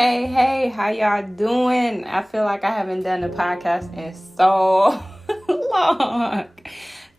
hey, hey, how y'all doing? I feel like I haven't done a podcast in so long.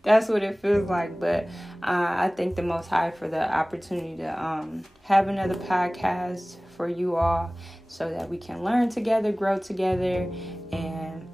That's what it feels like. But uh, I thank the Most High for the opportunity to um, have another podcast for you all so that we can learn together, grow together, and,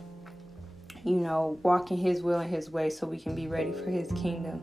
you know, walk in His will and His way so we can be ready for His kingdom.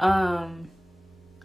Um,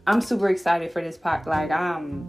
I'm super excited for this podcast. Like, I'm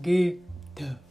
geeked up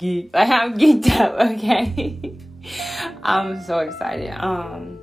geek. Like I'm geeked up, okay? I'm so excited. Um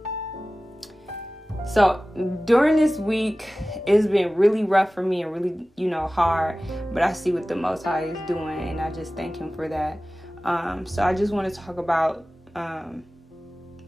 so during this week it's been really rough for me and really, you know, hard, but I see what the most high is doing and I just thank him for that. Um so I just want to talk about um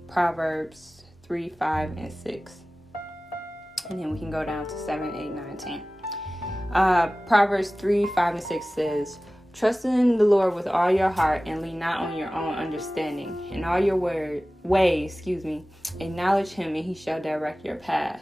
Proverbs 3, 5, and 6. And then we can go down to 7, 8, 9, 10. Uh, Proverbs 3, 5, and 6 says, Trust in the Lord with all your heart and lean not on your own understanding. In all your word, ways, excuse me, acknowledge him and he shall direct your path.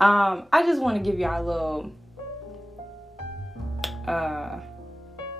Um, I just want to give y'all a little uh,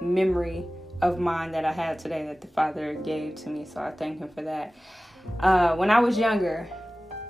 memory of mine that I had today that the Father gave to me. So I thank him for that. Uh, when I was younger,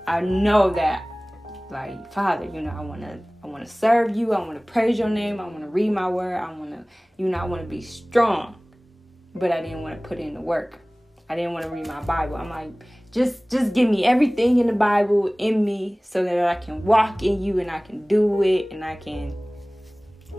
I know that like father you know i want to i want to serve you. I want to praise your name. I want to read my word. I want to you know i want to be strong but i didn't want to put in the work. I didn't want to read my bible. I'm like just just give me everything in the bible in me so that i can walk in you and i can do it and i can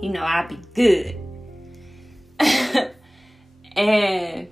you know i'll be good. And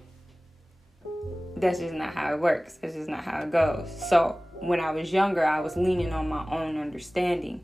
that's just not how it works. That's just not how it goes. So when I was younger, I was leaning on my own understanding.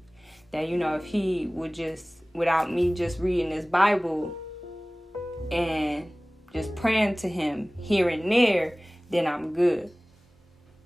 That, you know, if he would just, without me just reading his Bible and just praying to him here and there, then I'm good.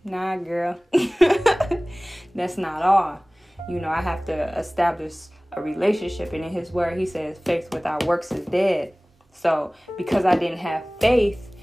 Nah, girl. That's not all. You know, I have to establish a relationship. And in his word, he says, faith without works is dead. So, because I didn't have faith,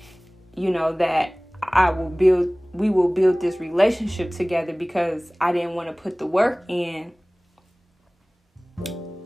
you know, that I will build we will build this relationship together because I didn't want to put the work in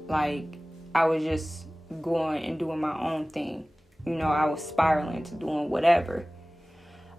like I was just going and doing my own thing. You know, I was spiraling to doing whatever.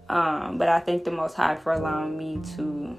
Um, but I thank the Most High for allowing me to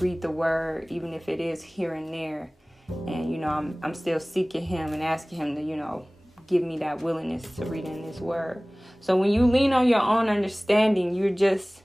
read the Word, even if it is here and there. And you know, I'm I'm still seeking Him and asking Him to you know give me that willingness to read in His Word. So when you lean on your own understanding, you're just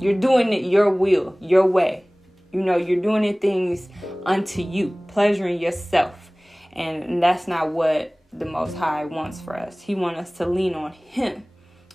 you're doing it your will, your way. You know, you're doing it things unto you, pleasuring yourself. And that's not what the Most High wants for us. He wants us to lean on Him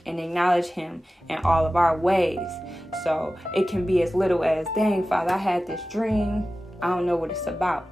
and acknowledge Him in all of our ways. So it can be as little as, dang, Father, I had this dream. I don't know what it's about.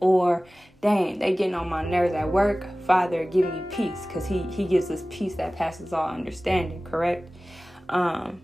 Or, dang, they getting on my nerves at work. Father, give me peace because he, he gives us peace that passes all understanding, correct? Um,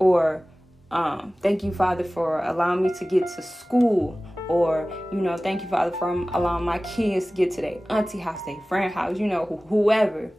or um, thank you, Father, for allowing me to get to school. Or, you know, thank you, Father, for allowing my kids to get to their auntie house, their friend house, you know, wh- whoever.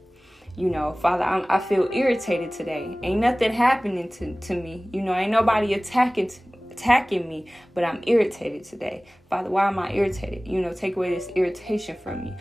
You know, Father, I'm, i feel irritated today. Ain't nothing happening to, to me. You know, ain't nobody attacking attacking me, but I'm irritated today. Father, why am I irritated? You know, take away this irritation from me,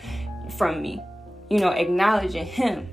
from me. You know, acknowledging Him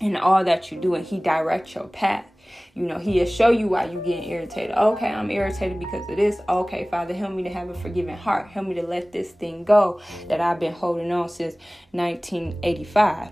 and all that you do, and He directs your path. You know, He'll show you why you're getting irritated. Okay, I'm irritated because of this. Okay, Father, help me to have a forgiving heart. Help me to let this thing go that I've been holding on since 1985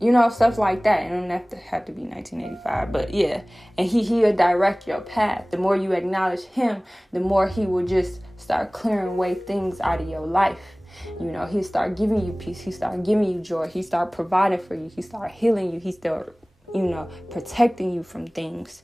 you know stuff like that. It don't have to have to be 1985 but yeah. And he he'll direct your path. The more you acknowledge him the more he will just start clearing away things out of your life. You know he start giving you peace. He start giving you joy. He start providing for you. He start healing you. He start you know, protecting you from things.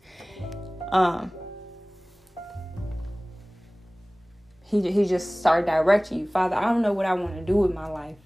Um, he he just started directing you, Father. I don't know what I want to do with my life.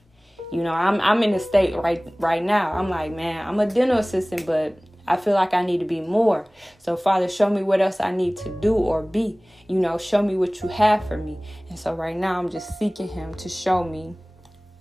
You know, I'm I'm in a state right right now. I'm like, man, I'm a dental assistant, but I feel like I need to be more. So, Father, show me what else I need to do or be. You know, show me what you have for me. And so, right now, I'm just seeking Him to show me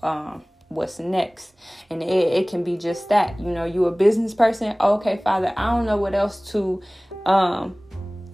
um, what's next and it, it can be just that you know you a business person okay father i don't know what else to um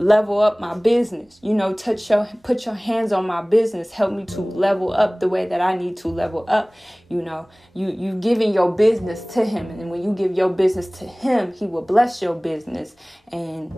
level up my business. You know, touch your put your hands on my business. Help me to level up the way that I need to level up. You know, you you giving your business to him, and when you give your business to him, he will bless your business, and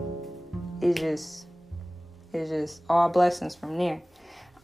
it just it's just all blessings from there.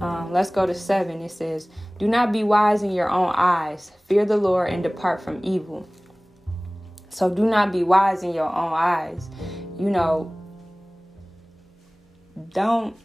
Um, let's go to seven. It says, "Do not be wise in your own eyes. Fear the Lord and depart from evil." So do not be wise in your own eyes. You know, don't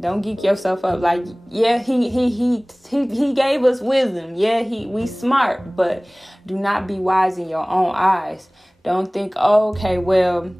don't geek yourself up like yeah he he he he he gave us wisdom yeah he we smart but do not be wise in your own eyes don't think oh, okay well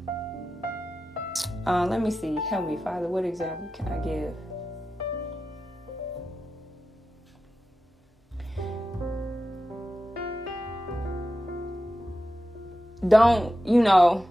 uh, let me see help me father what example can i give don't you know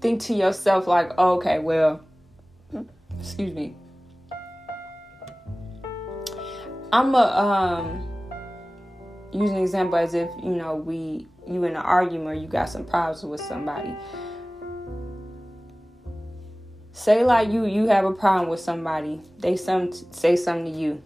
think to yourself like oh, okay well excuse me. I'm a um use an example as if you know we you in an argument or you got some problems with somebody. Say like you you have a problem with somebody. They some say something to you.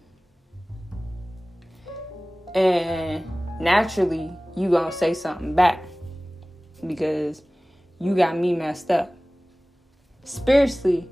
And naturally you to say something back because you got me messed up. Spiritually,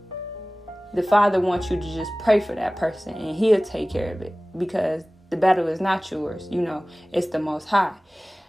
the Father wants you to just pray for that person and He'll take care of it because the battle is not yours. You know, it's the Most High.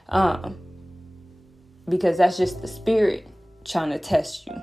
Um, because that's just the Spirit trying to test you.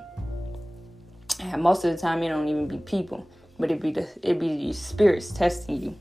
And most of the time, it don't even be people, but it be the it be the spirits testing you.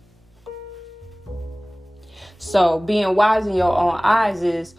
So being wise in your own eyes is,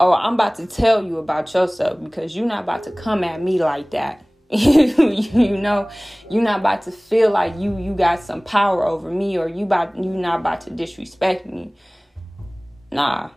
oh, I'm about to tell you about yourself because you're not about to come at me like that. You know you're not about to feel like you you got some power over me or you about you not about to disrespect me. Nah.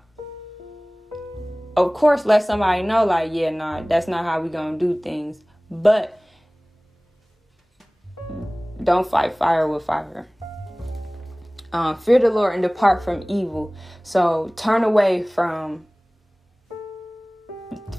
Of course let somebody know like yeah nah that's not how we gonna do things. But don't fight fire with fire. Um, fear the lord and depart from evil. So turn away from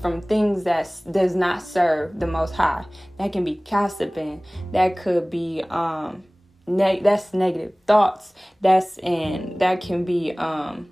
from things that does not serve the most high. That can be gossiping. That could be um ne- that's negative thoughts. That's and that can be um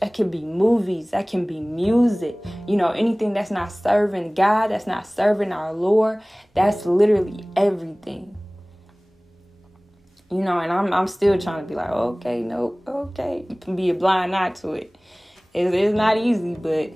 that can be movies. That can be music. You know anything that's not serving god that's not serving our lord that's literally everything. You know and i'm, I'm still trying to be like okay nope okay. You can be a blind eye to it. It's, it's not easy but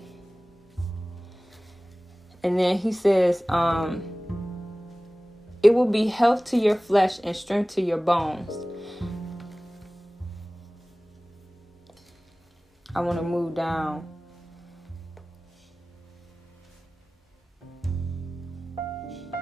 and then he says, um, it will be health to your flesh and strength to your bones. I want to move down.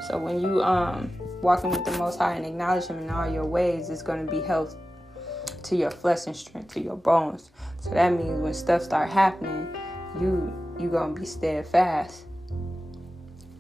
So when you um walking with the Most High and acknowledge Him in all your ways, it's going to be health to your flesh and strength to your bones. So that means when stuff start happening, you you gonna be steadfast.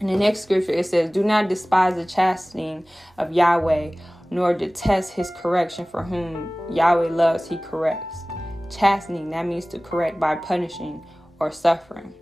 In the next scripture, it says, Do not despise the chastening of Yahweh, nor detest his correction, for whom Yahweh loves, he corrects. Chastening, that means to correct by punishing or suffering.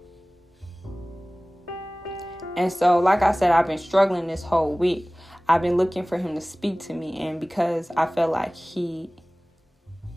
And so, like I said, I've been struggling this whole week. I've been looking for him to speak to me, and because I felt like he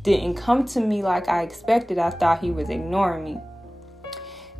didn't come to me like I expected, I thought he was ignoring me.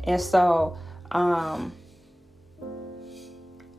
And so, um,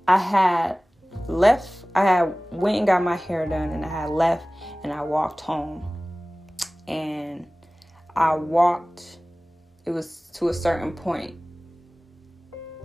I had left, I had went and got my hair done, and I had left and I walked home. And I walked, it was to a certain point,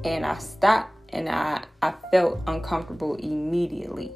and I stopped and I, I felt uncomfortable immediately.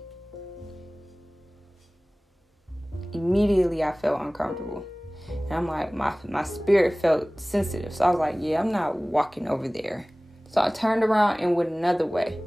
Immediately, I felt uncomfortable. And I'm like, my, my spirit felt sensitive. So I was like, yeah, I'm not walking over there. So I turned around and went another way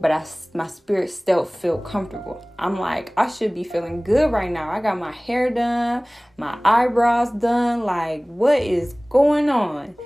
but I, my spirit still felt comfortable. I'm like, I should be feeling good right now. I got my hair done, my eyebrows done. Like, what is going on?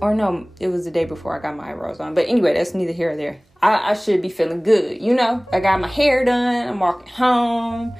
Or no, it was the day before I got my eyebrows on. But anyway, that's neither here or there. I, I should be feeling good, you know? I got my hair done. I'm walking home.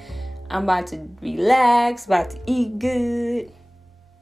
I'm about to relax, about to eat good.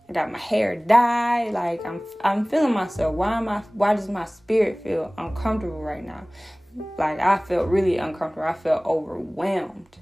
I got my hair dyed. Like I'm I'm feeling myself. Why am I why does my spirit feel uncomfortable right now? like I felt really uncomfortable. I felt overwhelmed.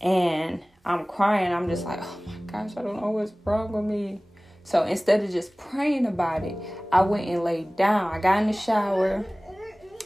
And I'm crying. I'm just like, oh my gosh, I don't know what's wrong with me. So instead of just praying about it, I went and laid down. I got in the shower.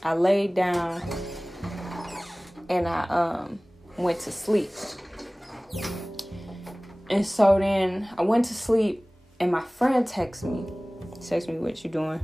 I laid down and I um went to sleep. And so then I went to sleep and my friend texts me. texts me what you doing.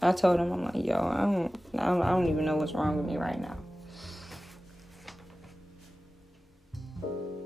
I told him I'm like, yo, I don't I don't even know what's wrong with me right now.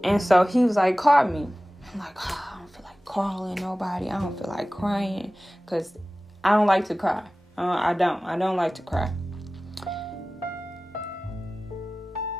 And so he was like, call me. I'm like, oh, I don't feel like calling nobody. I don't feel like crying because I don't like to cry. Uh, I don't. I don't like to cry.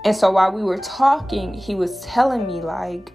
And so while we were talking, he was telling me like,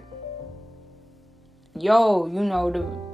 yo, you know, the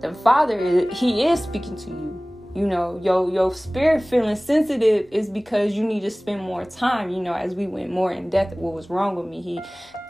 the father he is speaking to you. You know, your your spirit feeling sensitive is because you need to spend more time. You know, as we went more in depth, what was wrong with me, he,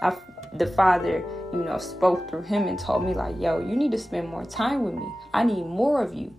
I, the father, you know, spoke through him and told me like, yo, you need to spend more time with me. I need more of you.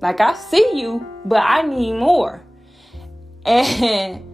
Like I see you, but I need more. And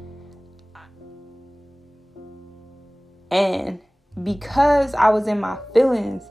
and because I was in my feelings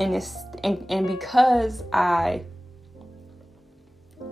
and it's and, and because I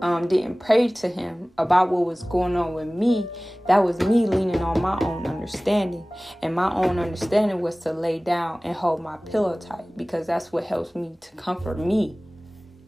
um, didn't pray to him about what was going on with me, that was me leaning on my own understanding. And my own understanding was to lay down and hold my pillow tight because that's what helps me to comfort me.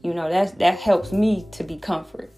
You know, that's that helps me to be comfort.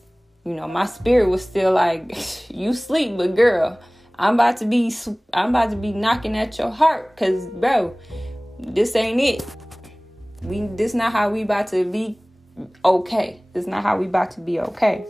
You know, my spirit was still like, you sleep, but girl, I'm about to be I'm about to be knocking at your heart cuz bro, this ain't it. We this not how we about to be okay. This not how we about to be okay.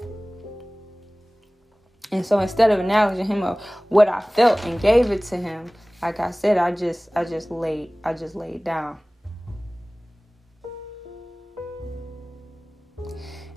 And so instead of acknowledging him of what I felt and gave it to him, like I said, I just I just laid I just laid down.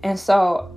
And so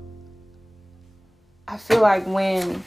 I feel like when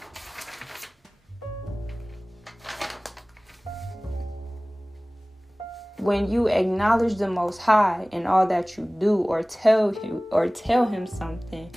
when you acknowledge the most high in all that you do or tell you or tell him something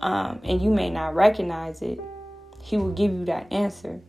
um, and you may not recognize it he will give you that answer.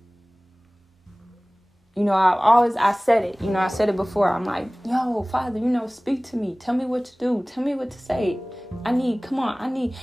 You know i always i said it you know i said it before i'm like yo father you know speak to me. Tell me what to do. Tell me what to say. I need come on i need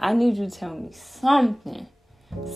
i need you to tell me something.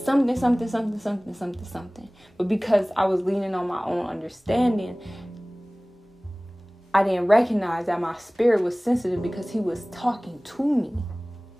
Something something something something something something. But because i was leaning on my own understanding I didn't recognize that my spirit was sensitive because he was talking to me.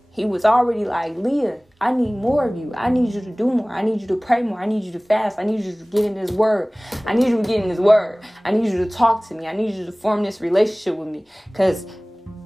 He was already like, Leah, I need more of you. I need you to do more. I need you to pray more. I need you to fast. I need you to get in this word. I need you to get in this word. I need you to talk to me. I need you to form this relationship with me. Because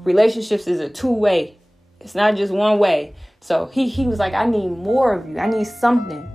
relationships is a two way, it's not just one way. So he, he was like, I need more of you. I need something.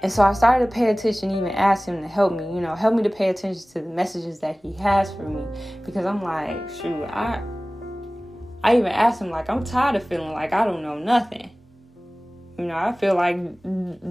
And so I started to pay attention, even ask him to help me, you know, help me to pay attention to the messages that he has for me. Because I'm like, shoot, I I even asked him like I'm tired of feeling like I don't know nothing. You know, I feel like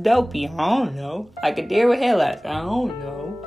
dopey. I don't know. Like a deer with headlights. I don't know.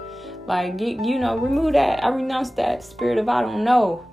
Like you know, remove that. I renounce that spirit of I don't know.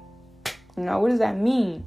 You know, what does that mean?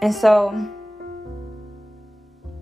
And so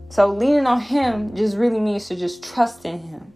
so leaning on him just really means to just trust in him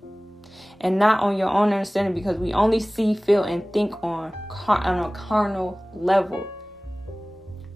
and not on your own understanding because we only see, feel, and think on, on a carnal level.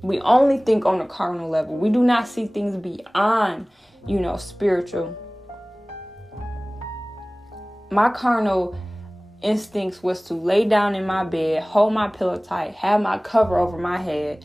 We only think on a carnal level. We do not see things beyond, you know, spiritual. My carnal instincts was to lay down in my bed, hold my pillow tight, have my cover over my head,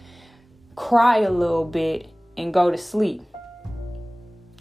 cry a little bit, and go to sleep.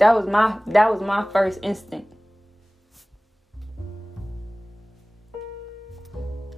That was my that was my first instinct.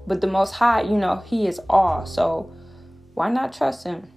But the most high, you know, he is all. So why not trust him?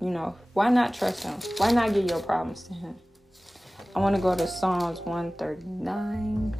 You know, why not trust him? Why not give your problems to him? I want to go to Psalms 139.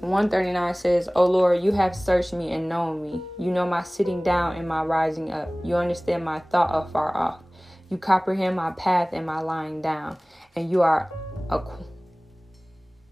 139 says, O Lord, you have searched me and known me. You know my sitting down and my rising up. You understand my thought afar off. You comprehend my path and my lying down, and you are acqu-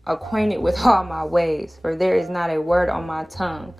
acquainted with all my ways, for there is not a word on my tongue.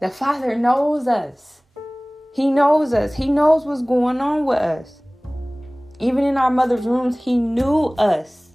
The Father knows us. He knows us. He knows what's going on with us. Even in our mother's rooms, He knew us.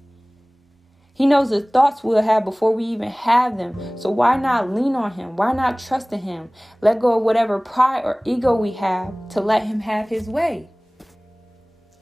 He knows the thoughts we'll have before we even have them. So why not lean on Him? Why not trust in Him? Let go of whatever pride or ego we have to let Him have His way.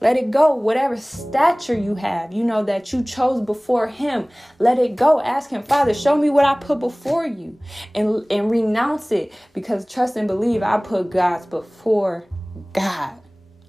Let it go. Whatever stature you have, you know, that you chose before Him, let it go. Ask Him, Father, show me what I put before you and, and renounce it because trust and believe I put God's before God.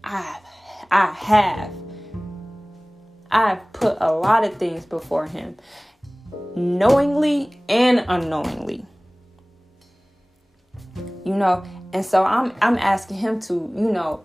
I, I have. I've put a lot of things before Him, knowingly and unknowingly. You know, and so I'm I'm asking Him to, you know,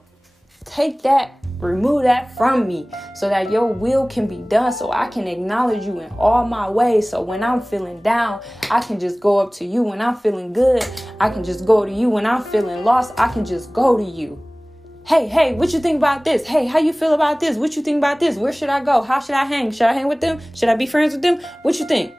take that remove that from me so that your will can be done so I can acknowledge you in all my ways. So when I'm feeling down I can just go up to you. When I'm feeling good I can just go to you. When I'm feeling lost I can just go to you. Hey hey what you think about this? Hey how you feel about this? What you think about this? Where should I go? How should I hang? Should I hang with them? Should I be friends with them? What you think?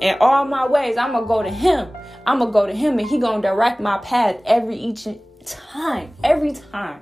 In all my ways I'm gonna go to him. I'm gonna go to him and he gonna direct my path every each time every time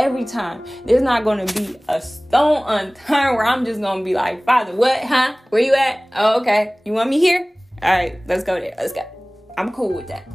every time. There's not gonna be a stone unturned where I'm just gonna be like, Father, what, huh? Where you at? Oh, okay. You want me here? All right, let's go there. Let's go. I'm cool with that.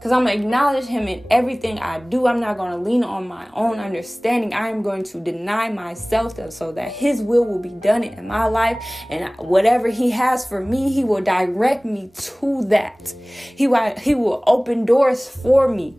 Because I'm going to acknowledge him in everything I do. I'm not going to lean on my own understanding. I am going to deny myself so that his will will be done in my life. And whatever he has for me, he will direct me to that. He he will open doors for me.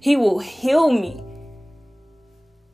He will heal me.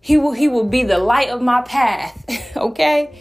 He will he will be the light of my path. okay?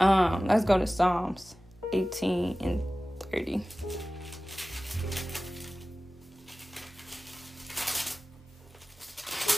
Um, let's go to Psalms 18 and 30.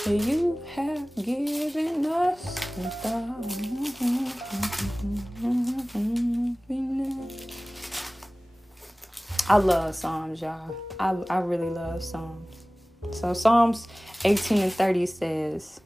You have given us I love Psalms, y'all. I, I really love Psalms. So Psalms 18 and 30 says,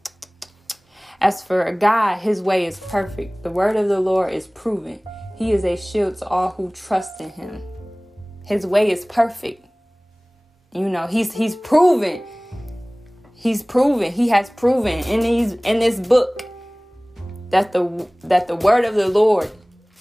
As for a God, his way is perfect. The word of the Lord is proven. He is a shield to all who trust in him. His way is perfect. You know, he's he's proven. He's proven. He has proven in these in this book that the that the word of the Lord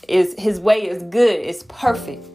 is his way is good, it's perfect.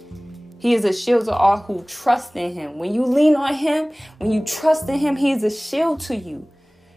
He is a shield to all who trust in him. When you lean on him, when you trust in him, he is a shield to you.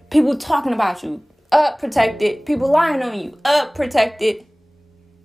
People talking about you, up protected. People lying on you, up protected.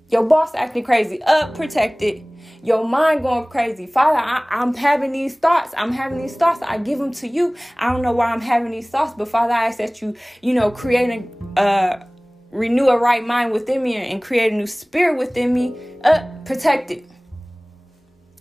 Your boss acting crazy, up protected. Your mind going crazy. Father, I, am having these thoughts. I'm having these thoughts. I give them to you. I don't know why I'm having these thoughts, but Father, I ask that you, you know, create a, uh, renew a right mind within me and create a new spirit within me. Up protected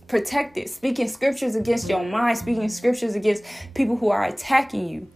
protected, speaking scriptures against your mind, speaking scriptures against people who are attacking you.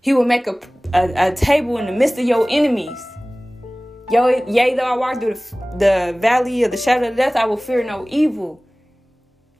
He will make a, a, a table in the midst of your enemies. Yo, yea, though I walk through the, the valley of the shadow of death, I will fear no evil.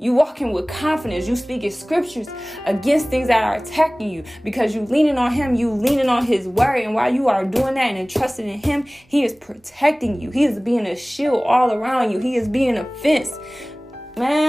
You walking with confidence. You speaking scriptures against things that are attacking you because you leaning on Him. You leaning on His word, and while you are doing that and trusting in Him, He is protecting you. He is being a shield all around you. He is being a fence Man.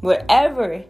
Whatever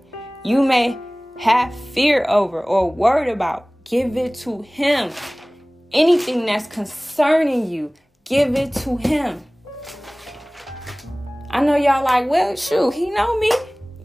you may have fear over or worried about, give it to Him. Anything that's concerning you, give it to Him. I know y'all like, well, shoot, He know me.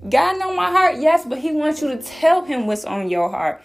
God know my heart, yes, but He wants you to tell Him what's on your heart.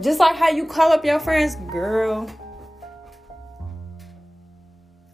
Just like how you call up your friends, girl,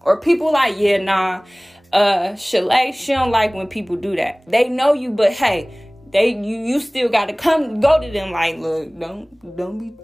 or people like, yeah, nah, uh, Shalay, she don't like when people do that. They know you, but hey, they you you still gotta come go to them like, look, don't don't be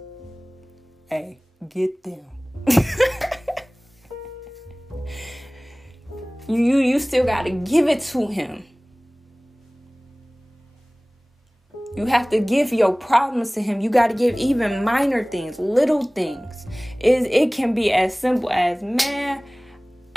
hey, get them. you you you still gotta give it to him. You have to give your problems to him. You got to give even minor things, little things. Is it can be as simple as, man,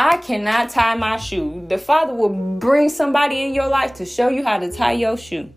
I cannot tie my shoe. The Father will bring somebody in your life to show you how to tie your shoe.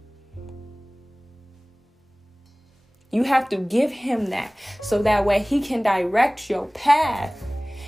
You have to give him that so that way he can direct your path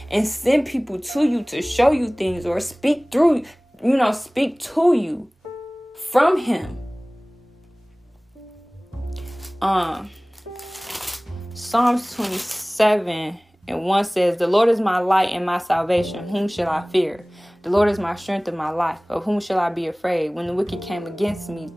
and send people to you to show you things or speak through, you know, speak to you from him. Um, Psalms 27 and 1 says, The Lord is my light and my salvation. Whom shall I fear? The Lord is my strength and my life. Of whom shall I be afraid? When the wicked came against me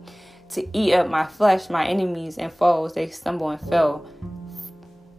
to eat up my flesh, my enemies and foes, they stumble and fell.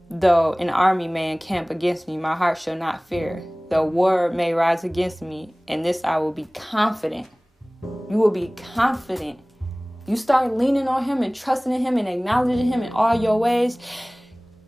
Though an army may encamp against me, my heart shall not fear. The war may rise against me, and this I will be confident. You will be confident. You start leaning on Him and trusting in Him and acknowledging Him in all your ways.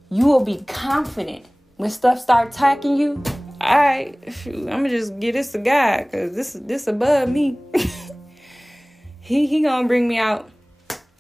You will be confident when stuff start attacking you. All right, shoot, I'm gonna just get this to God because this this above me. he he gonna bring me out.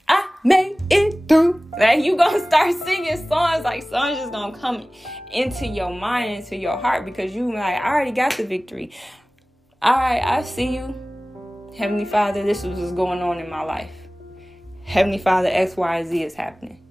I made it through. Like you gonna start singing songs like songs just gonna come into your mind, into your heart because you like I already got the victory. All right, I see you. Heavenly Father, this is what's going on in my life. Heavenly Father, X, Y, Z is happening.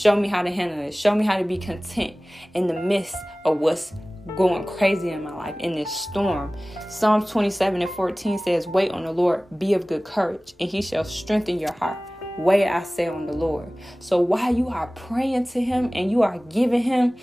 Show me how to handle it. Show me how to be content in the midst of what's going crazy in my life in this storm. Psalms 27 and 14 says, Wait on the Lord, be of good courage, and he shall strengthen your heart. Wait, I say, on the Lord. So while you are praying to him and you are giving him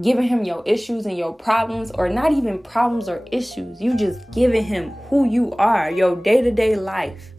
giving him your issues and your problems, or not even problems or issues. You just giving him who you are, your day to day life.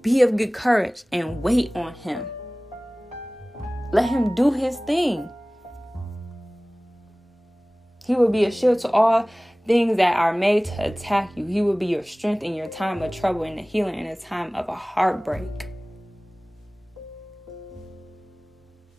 Be of good courage and wait on him. Let him do his thing. He will be a shield to all things that are made to attack you. He will be your strength in your time of trouble and a healer in a time of a heartbreak.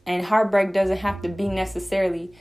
And heartbreak doesn't have to be necessarily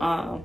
um,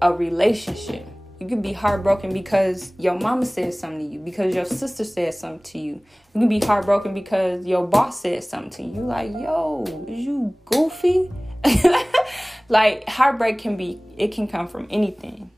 a relationship. You can be heartbroken because your mama said something to you, because your sister said something to you. You can be heartbroken because your boss said something to you. Like, yo, is you goofy? like heartbreak can be it can come from anything.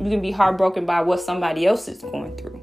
You can be heartbroken by what somebody else is going through.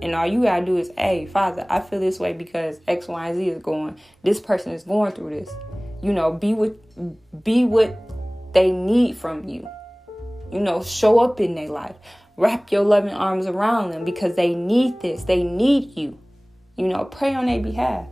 And all you gotta do is, hey, Father, I feel this way because X, Y, and Z is going. This person is going through this you know be what be what they need from you you know show up in their life. Wrap your loving arms around them because they need this. They need you. You know pray on their behalf.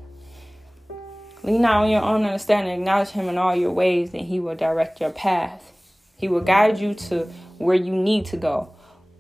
Lean not on your own understanding. Acknowledge him in all your ways and he will direct your path. He will guide you to where you need to go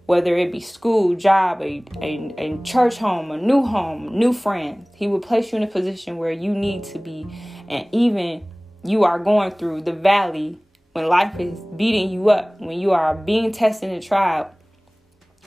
whether it be school, job, a, a, a, church home, a new home, new friends. He will place you in a position where you need to be. And even you are going through, the valley, when life is beating you up, when you are being tested and tried,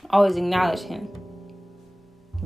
always acknowledge Him.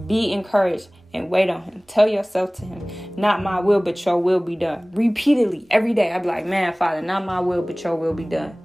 Be encouraged and wait on Him. Tell yourself to Him, not my will, but your will be done. Repeatedly, every day, I'd be like, man, Father, not my will, but your will be done.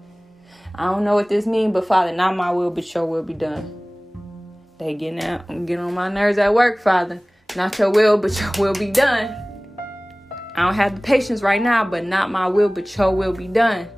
I don't know what this means, but Father, not my will, but your will be done. They getting out, getting on my nerves at work, Father. Not your will, but your will be done. I don't have the patience right now, but not my will, but your will be done.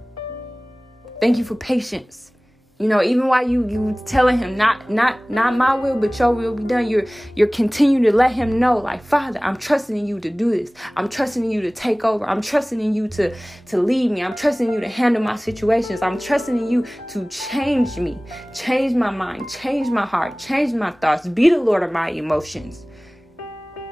Thank you for patience. You know, even while you you telling him not not not my will, but your will be done, you're you're continuing to let him know, like, Father, I'm trusting in you to do this. I'm trusting in you to take over. I'm trusting in you to to lead me. I'm trusting you to handle my situations. I'm trusting in you to change me, change my mind, change my heart, change my thoughts. Be the Lord of my emotions.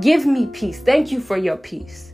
Give me peace. Thank you for your peace.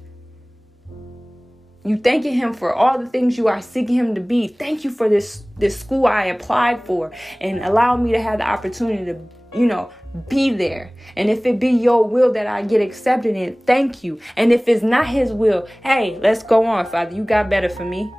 You thanking him for all the things you are seeking him to be. Thank you for this this school I applied for and allow me to have the opportunity to, you know, be there. And if it be your will that I get accepted in, thank you. And if it's not his will, hey, let's go on, Father. You got better for me.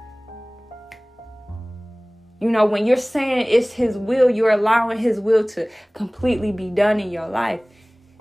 You know, when you're saying it's his will, you're allowing his will to completely be done in your life.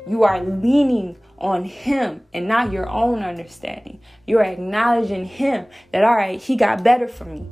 You are leaning on Him and not your own understanding. You're acknowledging Him that, all right, He got better for me.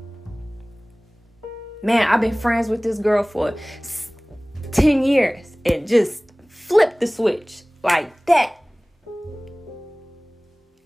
Man, I've been friends with this girl for 10 years and just flip the switch like that.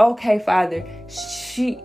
Okay, Father, she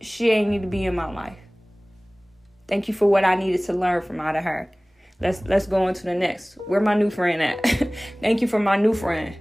she ain't need to be in my life. Thank you for what I needed to learn from out of her. Let's let's go on to the next. Where my new friend at? Thank you for my new friend.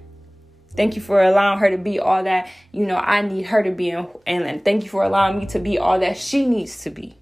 Thank you for allowing her to be all that, you know, I need her to be. And, and thank you for allowing me to be all that she needs to be.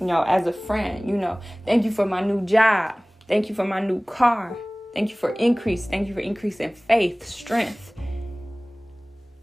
You know, as a friend, you know, thank you for my new job. Thank you for my new car. Thank you for increase. Thank you for increase in faith, strength,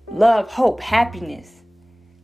love, hope, happiness.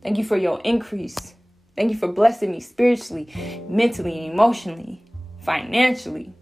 Thank you for your increase. Thank you for blessing me spiritually, mentally, and emotionally, financially.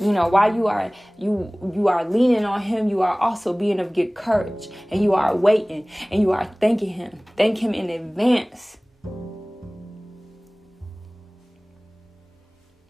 You know, while you are you you are leaning on him, you are also being of good courage and you are waiting and you are thanking him. Thank him in advance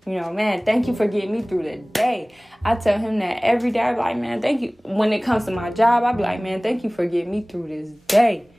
You know, man, thank you for getting me through the day. I tell him that every day. I be like, man, thank you. When it comes to my job, I be like, man, thank you for getting me through this day.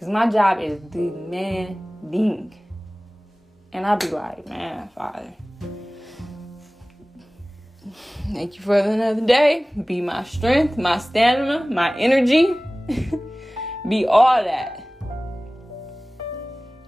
Because my job is demanding. And I'll be like, man, Father, thank you for another day. Be my strength, my stamina, my energy. be all that.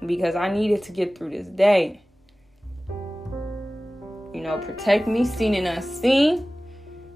Because I needed to get through this day you know, protect me seen and unseen.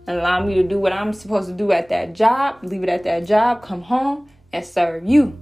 Allow me to do what I'm supposed to do at that job, leave it at that job, come home and serve you.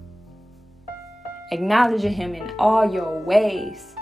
Acknowledging Him in all your ways.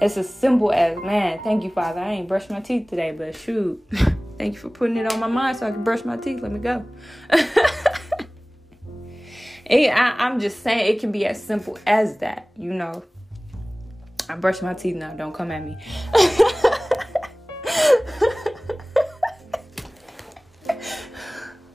It's as simple as, man, thank you, Father. I ain't brushed my teeth today, but shoot, thank you for putting it on my mind so I can brush my teeth. Let me go. I, I'm just saying, it can be as simple as that, you know. I brush my teeth now. Don't come at me.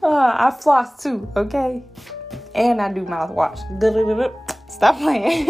uh, I floss too, okay? And I do mouthwash. Stop playing.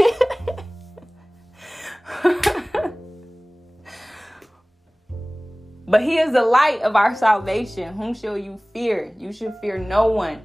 but he is the light of our salvation. Whom shall you fear? You should fear no one.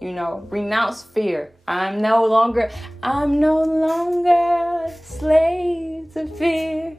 You know, renounce fear. I'm no longer, I'm no longer slave to fear.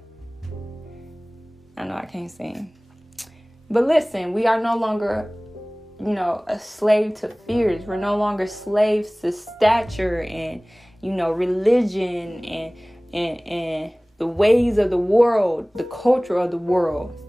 I know I can't sing. But listen, we are no longer, you know, a slave to fears. We're no longer slaves to stature and, you know, religion and and and the ways of the world, the culture of the world.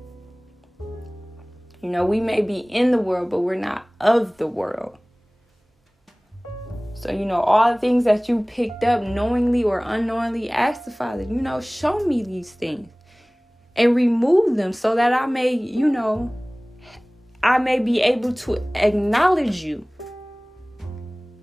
You know, we may be in the world, but we're not of the world. So, you know, all the things that you picked up knowingly or unknowingly, ask the Father, you know, show me these things and remove them so that I may, you know, I may be able to acknowledge you.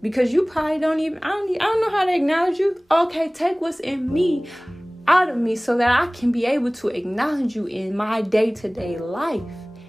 Because you probably don't even, I don't, I don't know how to acknowledge you. Okay, take what's in me out of me so that I can be able to acknowledge you in my day to day life,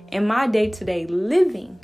in my day to day living.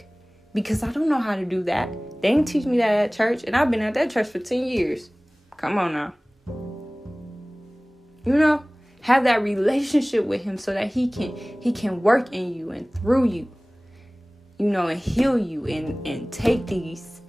Because I don't know how to do that. They didn't teach me that at church, and I've been at that church for 10 years. Come on now. You know, have that relationship with him so that he can he can work in you and through you. You know, and heal you and and take these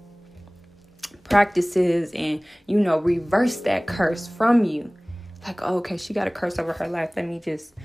practices and you know, reverse that curse from you. Like, oh, okay, she got a curse over her life. Let me just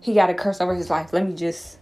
he got a curse over his life. Let me just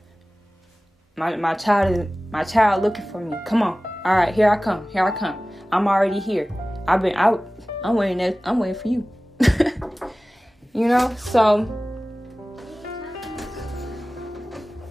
my my child is my child looking for me. Come on. All right, here I come. Here I come. I'm already here. I've been out. I'm waiting. At, I'm waiting for you. you know. So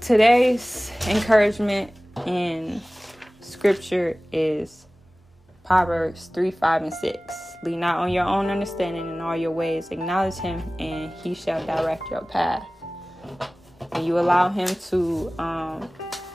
today's encouragement in scripture is Proverbs 3, 5, and 6. Lean not on your own understanding in all your ways. Acknowledge him, and he shall direct your path. And you allow him to um,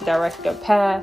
direct your path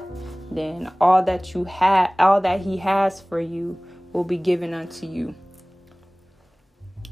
then all that you have, all that He has for you, will be given unto you.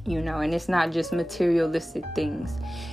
You know, and it's not just materialistic things;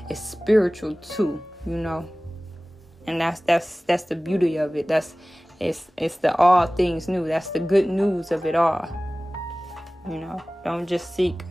it's spiritual too. You know, and that's that's that's the beauty of it. That's it's it's the all things new. That's the good news of it all. You know, don't just seek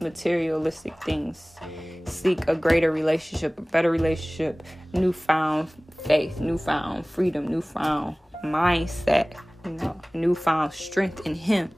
materialistic things. Seek a greater relationship, a better relationship, newfound faith, newfound freedom, newfound mindset, you know, newfound strength in Him.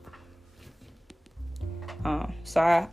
Um, so I,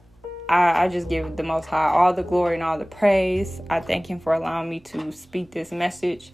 I, I just give the Most High all the glory and all the praise. I thank Him for allowing me to speak this message.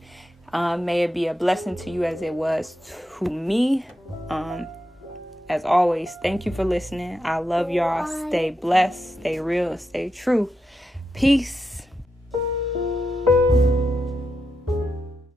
Um, may it be a blessing to you as it was to me. Um, as always, thank you for listening. I love y'all. Stay blessed, stay real, stay true. Peace.